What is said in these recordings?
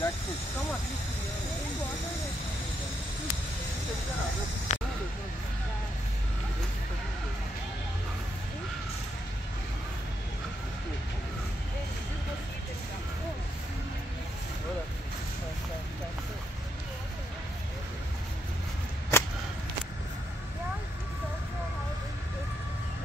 Já que vocês estão aqui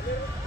Valeu!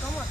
干嘛？